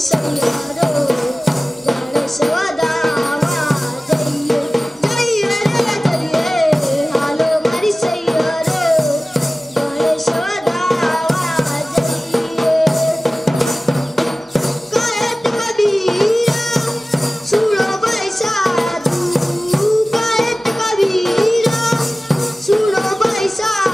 Sunday.